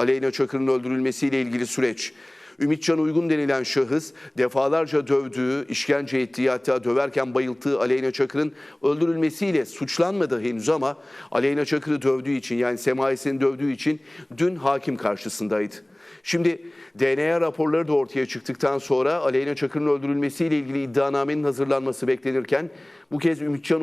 Aleyna Çakır'ın öldürülmesiyle ilgili süreç. Ümitcan Uygun denilen şahıs defalarca dövdüğü, işkence ettiği hatta döverken bayılttığı Aleyna Çakır'ın öldürülmesiyle suçlanmadı henüz ama Aleyna Çakır'ı dövdüğü için yani Semais'ini dövdüğü için dün hakim karşısındaydı. Şimdi DNA raporları da ortaya çıktıktan sonra Aleyna Çakır'ın öldürülmesiyle ilgili iddianamenin hazırlanması beklenirken bu kez Ümitcan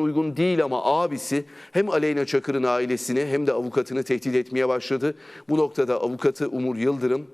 Uygun değil ama abisi hem Aleyna Çakır'ın ailesini hem de avukatını tehdit etmeye başladı. Bu noktada avukatı Umur Yıldırım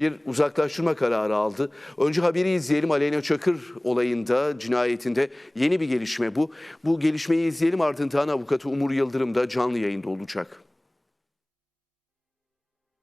bir uzaklaştırma kararı aldı. Önce haberi izleyelim. Aleyna Çakır olayında, cinayetinde yeni bir gelişme bu. Bu gelişmeyi izleyelim ardından avukatı Umur Yıldırım da canlı yayında olacak.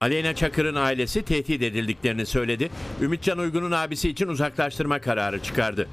Aleyna Çakır'ın ailesi tehdit edildiklerini söyledi. Ümitcan Uygun'un abisi için uzaklaştırma kararı çıkardı.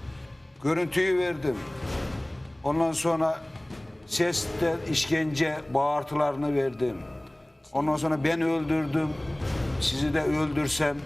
Görüntüyü verdim. Ondan sonra sesler, işkence, bağırtılarını verdim. Ondan sonra ben öldürdüm. Sizi de öldürsem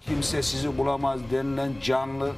kimse sizi bulamaz denilen canlı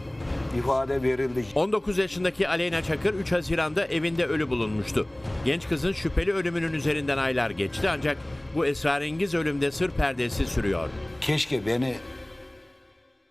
ifade verildi. 19 yaşındaki Aleyna Çakır 3 Haziran'da evinde ölü bulunmuştu. Genç kızın şüpheli ölümünün üzerinden aylar geçti ancak bu esrarengiz ölümde sır perdesi sürüyor. Keşke beni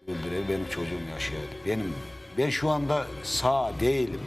öldüre benim çocuğum yaşayaydı. Benim ben şu anda sağ değilim.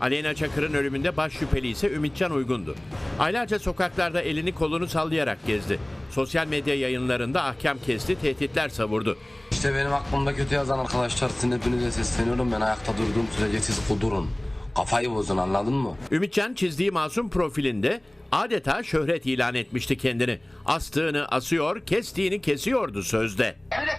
Aleyna Çakır'ın ölümünde baş şüpheli ise Ümitcan Uygun'du. Aylarca sokaklarda elini kolunu sallayarak gezdi. Sosyal medya yayınlarında ahkam kesti, tehditler savurdu. İşte benim aklımda kötü yazan arkadaşlar sizin hepinize sesleniyorum. Ben ayakta durduğum sürece siz kudurun. Kafayı bozun anladın mı? Ümitcan çizdiği masum profilinde adeta şöhret ilan etmişti kendini. Astığını asıyor, kestiğini kesiyordu sözde. Seni de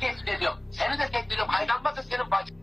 tehdit ediyorum. Seni de tehdit ediyorum. Ayrılmazsa senin bacın.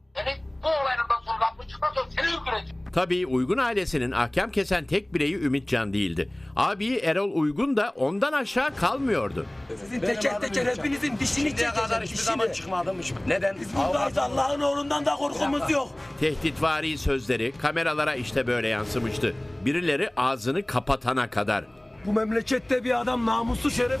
Seni bu olaylardan sonra lafı çıkmaz sonra seni öldüreceğim. Tabii Uygun ailesinin ahkam kesen tek bireyi Ümitcan değildi. Abi Erol Uygun da ondan aşağı kalmıyordu. Sizin teker teker hepinizin dişini çekeceğim. kadar hiçbir dişini. zaman çıkmadım. Neden? Biz buradayız Allah'ın oğlundan da korkumuz yok. Tehditvari sözleri kameralara işte böyle yansımıştı. Birileri ağzını kapatana kadar. Bu memlekette bir adam namuslu şeref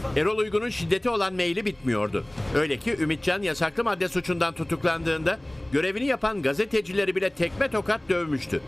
Erol Uygun'un şiddeti olan meyli bitmiyordu. Öyle ki Ümitcan yasaklı madde suçundan tutuklandığında görevini yapan gazetecileri bile tekme tokat dövmüştü.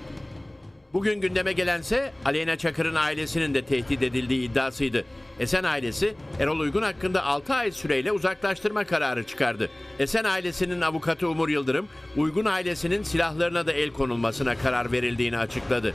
Bugün gündeme gelense Aleyna Çakır'ın ailesinin de tehdit edildiği iddiasıydı. Esen ailesi Erol Uygun hakkında 6 ay süreyle uzaklaştırma kararı çıkardı. Esen ailesinin avukatı Umur Yıldırım, Uygun ailesinin silahlarına da el konulmasına karar verildiğini açıkladı.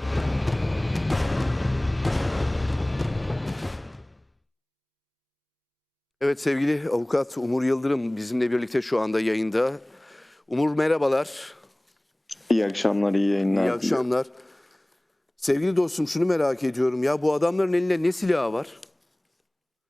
Evet sevgili avukat Umur Yıldırım bizimle birlikte şu anda yayında. Umur merhabalar. İyi akşamlar, iyi yayınlar. İyi akşamlar. Sevgili dostum şunu merak ediyorum ya bu adamların elinde ne silahı var?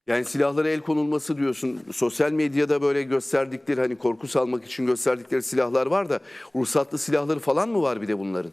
Yani silahlara el konulması diyorsun. Sosyal medyada böyle gösterdikleri hani korku salmak için gösterdikleri silahlar var da ruhsatlı silahları falan mı var bir de bunların?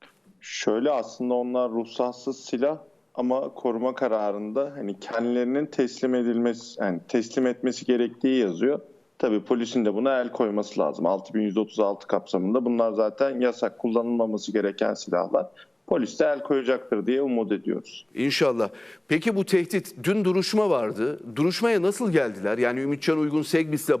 Şöyle aslında onlar ruhsatsız silah ama koruma kararında hani kendilerinin teslim edilmesi, yani teslim etmesi gerektiği yazıyor. Tabii polisin de buna el koyması lazım. 6136 kapsamında bunlar zaten yasak kullanılmaması gereken silahlar. Polis de el koyacaktır diye umut ediyoruz. İnşallah. Peki bu tehdit dün duruşma vardı. Duruşmaya nasıl geldiler? Yani Ümitcan Uygun Segbis'le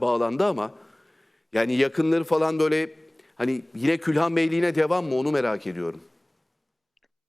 bağlandı ama yani yakınları falan böyle hani yine Külhan Beyliğine devam mı onu merak ediyorum.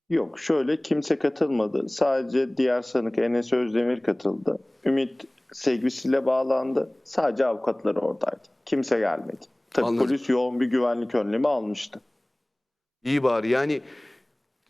Yok şöyle kimse katılmadı. Sadece diğer sanık Enes Özdemir katıldı. Ümit sevgisiyle bağlandı. Sadece avukatları oradaydı. Kimse gelmedi. Tabii Anladım. polis yoğun bir güvenlik önlemi almıştı. İyi bari yani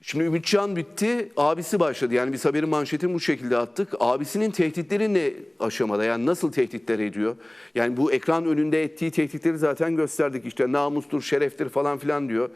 şimdi Ümitcan bitti abisi başladı. Yani biz haberin manşetini bu şekilde attık. Abisinin tehditleri ne aşamada yani nasıl tehditler ediyor? Yani bu ekran önünde ettiği tehditleri zaten gösterdik işte namustur şereftir falan filan diyor.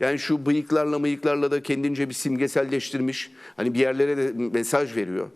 Yani şu bıyıklarla mıyıklarla da kendince bir simgeselleştirmiş. Hani bir yerlere de mesaj veriyor.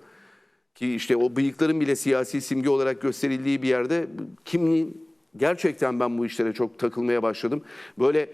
Ki işte o bıyıkların bile siyasi simge olarak gösterildiği bir yerde kimliğin gerçekten ben bu işlere çok takılmaya başladım. Böyle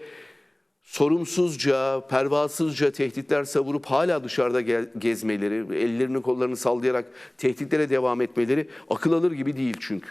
sorumsuzca, pervasızca tehditler savurup hala dışarıda ge- gezmeleri, ellerini kollarını sallayarak tehditlere devam etmeleri akıl alır gibi değil çünkü.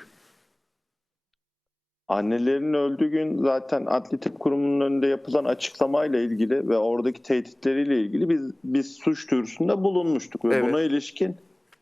Annelerinin öldüğü gün zaten Adli Tıp Kurumu'nun önünde yapılan açıklamayla ilgili ve oradaki tehditleriyle ilgili biz biz suç duyurusunda bulunmuştuk ve Evet. buna ilişkin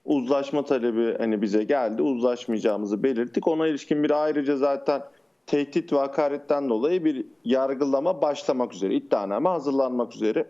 uzlaşma talebi hani bize geldi. Uzlaşmayacağımızı belirttik. Ona ilişkin bir ayrıca zaten tehdit ve hakaretten dolayı bir yargılama başlamak üzere, iddianame hazırlanmak üzere.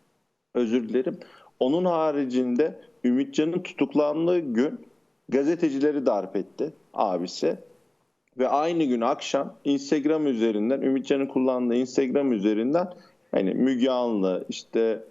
Özür dilerim. Onun haricinde Ümitcan'ın tutuklandığı gün gazetecileri darp etti abisi. Ve aynı gün akşam Instagram üzerinden, Ümitcan'ın kullandığı Instagram üzerinden hani Müge Anlı, işte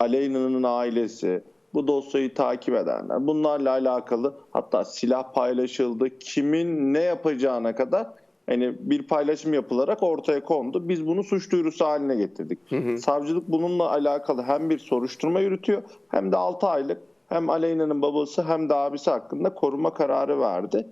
Aleyna'nın ailesi, bu dosyayı takip edenler, bunlarla alakalı hatta silah paylaşıldı, kimin ne yapacağına kadar hani bir paylaşım yapılarak ortaya kondu. Biz bunu suç duyurusu haline getirdik. Savcılık bununla alakalı hem bir soruşturma yürütüyor hem de 6 aylık hem Aleyna'nın babası hem de abisi hakkında koruma kararı verdi.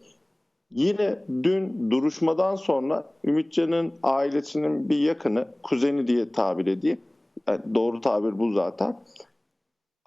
Yine dün duruşmadan sonra Ümitcan'ın ailesinin bir yakını, kuzeni diye tabir edeyim. Yani doğru tabir bu zaten.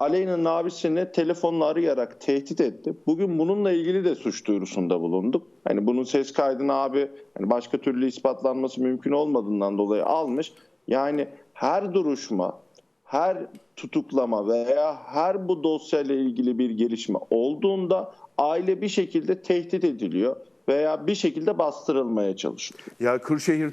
Aleyna'nın abisini telefonla arayarak tehdit etti. Bugün bununla ilgili de suç duyurusunda bulunduk. Hani bunun ses kaydını abi hani başka türlü ispatlanması mümkün olmadığından dolayı almış. Yani her duruşma, her tutuklama veya her bu dosyayla ilgili bir gelişme olduğunda aile bir şekilde tehdit ediliyor veya bir şekilde bastırılmaya çalışıyor. Ya Kırşehir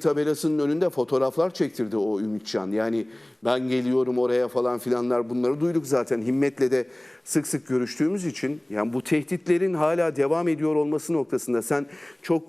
tabelasının önünde fotoğraflar çektirdi o Ümitcan. Yani ben geliyorum oraya falan filanlar bunları duyduk zaten. Himmet'le de sık sık görüştüğümüz için yani bu tehditlerin hala devam ediyor olması noktasında sen çok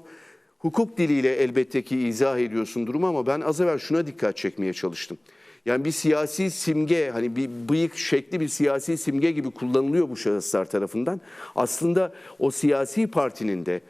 hukuk diliyle elbette ki izah ediyorsun durumu ama ben az evvel şuna dikkat çekmeye çalıştım. Yani bir siyasi simge hani bir bıyık şekli bir siyasi simge gibi kullanılıyor bu şahıslar tarafından. Aslında o siyasi partinin de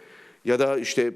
ya da işte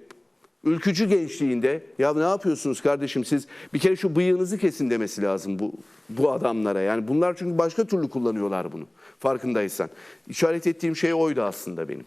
ülkücü gençliğinde ya ne yapıyorsunuz kardeşim siz bir kere şu bıyığınızı kesin demesi lazım bu bu adamlara. Yani bunlar çünkü başka türlü kullanıyorlar bunu farkındaysan. İşaret ettiğim şey oydu aslında benim.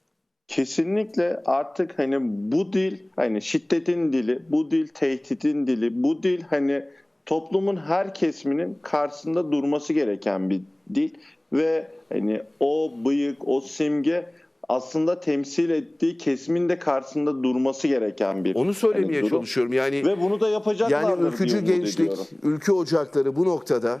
Kesinlikle artık hani bu dil hani şiddetin dili, bu dil tehditin dili, bu dil hani toplumun her kesiminin karşısında durması gereken bir dil ve hani o bıyık, o simge aslında temsil ettiği kesimin de karşısında durması gereken bir Onu söylemeye hani durum. çalışıyorum. Yani Ve bunu da yapacaklardır Yani ülkücü gençlik, ediyorum. ülke ocakları bu noktada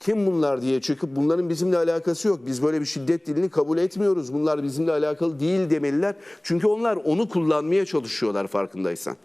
kim bunlar diye çıkıp bunların bizimle alakası yok. Biz böyle bir şiddet dilini kabul etmiyoruz. Bunlar bizimle alakalı değil demeliler. Çünkü onlar onu kullanmaya çalışıyorlar farkındaysan.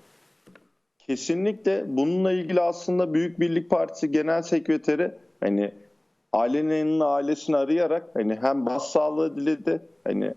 Kesinlikle bununla ilgili aslında Büyük Birlik Partisi Genel Sekreteri hani ailenin ailesini arayarak hani hem başsağlığı diledi hani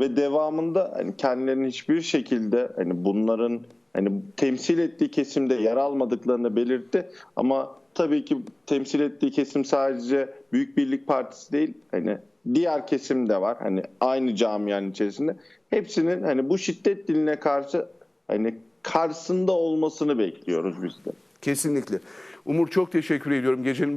ve devamında hani kendilerinin hiçbir şekilde hani bunların hani temsil ettiği kesimde yer almadıklarını belirtti. Ama tabii ki temsil ettiği kesim sadece Büyük Birlik Partisi değil hani diğer kesim de var. Hani aynı camianın içerisinde. Hepsinin hani bu şiddet diline karşı hani karşısında olmasını bekliyoruz biz de. Kesinlikle. Umur çok teşekkür ediyorum. Gecenin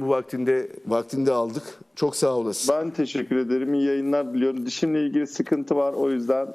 bu vaktinde vaktinde aldık. Çok sağ olasın. Ben teşekkür ederim. İyi yayınlar diliyorum. Dişimle ilgili sıkıntı var. O yüzden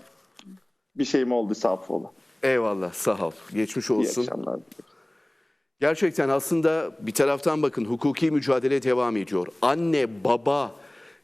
bir şeyim oldu affola. Eyvallah sağ ol. Geçmiş İyi olsun. akşamlar. diliyorum. Gerçekten aslında bir taraftan bakın hukuki mücadele devam ediyor. Anne, baba,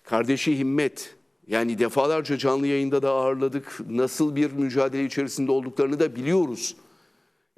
kardeşi Himmet yani defalarca canlı yayında da ağırladık. Nasıl bir mücadele içerisinde olduklarını da biliyoruz.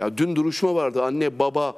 Ya dün duruşma vardı. Anne, baba,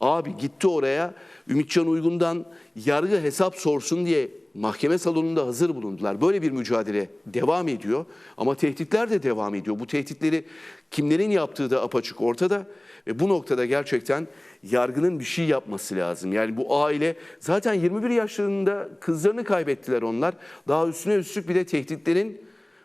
abi gitti oraya. Ümitcan Uygun'dan yargı hesap sorsun diye mahkeme salonunda hazır bulundular. Böyle bir mücadele devam ediyor ama tehditler de devam ediyor. Bu tehditleri kimlerin yaptığı da apaçık ortada ve bu noktada gerçekten yargının bir şey yapması lazım. Yani bu aile zaten 21 yaşlarında kızlarını kaybettiler onlar. Daha üstüne üstlük bir de tehditlerin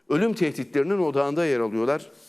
ölüm tehditlerinin odağında yer alıyorlar.